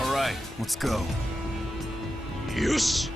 All right, let's go. Yosh!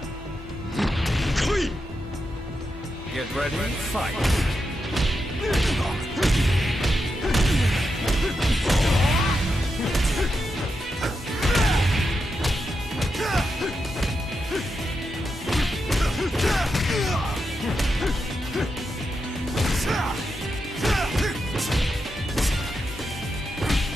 Get ready, fight!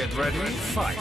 Get ready, fight.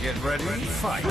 Get ready, fight.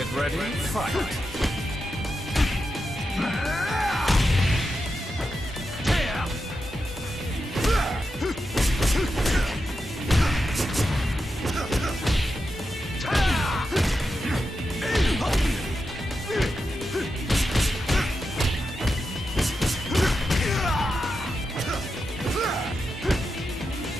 Get ready, fight.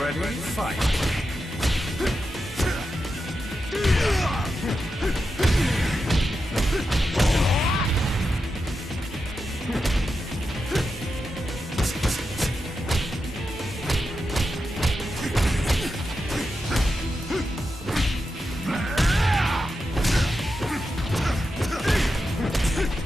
brethren, fight!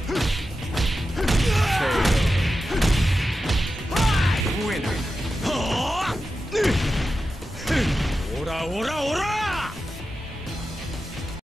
Huh! ahora